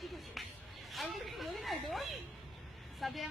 আমি তো সাদিয়া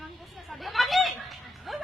সাদিয়া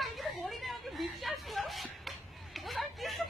আমি কিছু বলি না, বিশ্বাস করো দোষ, আমি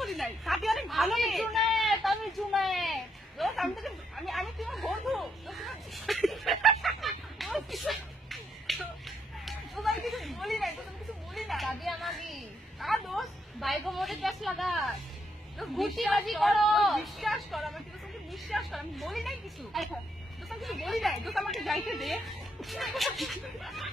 বলি নাই সাথে অনেক ভালো মেয়ে জুনায়েদ আমি জুনায়েদ আমি তোকে আমি আমি তোমার বন্ধু। মোড়ে পেছ লাগা। গুটিবাজি করো। বিশ্বাস কর আমাকে দোষ, আমাকে বিশ্বাস কর আমি বলি নাই কিছু। দোষ, কিছু বলি নাই দোষ, আমাকে যাইতে দে।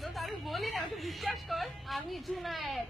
দোষ, আমি বলি না আমাকে বিশ্বাস কর। আমি জুনায়েদ।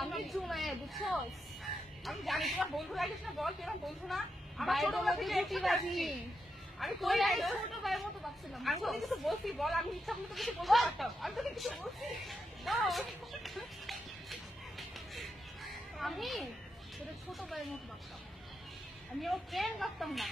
আমি জুনায়েদ বুঝছস আমি জানি তোমার বন্ধু লাগিস না বল আমার বন্ধু না? আমার ছোটবেলা থেকে গুটিবাজি আমি কই নাই ছোট ভাইয়ের মতো ভাবছিলাম আমি তোকে কিছু বলছি বল আমি ইচ্ছা করলে কিছু বলতে পারতাম। আমি তোকে কিছু বলছি। দোষ। আমি তোর ছোট ভাইয়ের মতো আমি ও ফ্রেন্ড ভাবতাম না।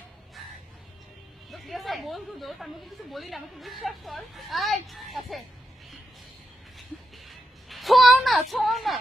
বন্ধু দোষ আমি কিছু বলি না আমাকে বিশ্বাস কর। আছে ছোঁয়াও না ছোঁয়াও না।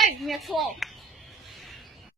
এই ছোঁয়াও।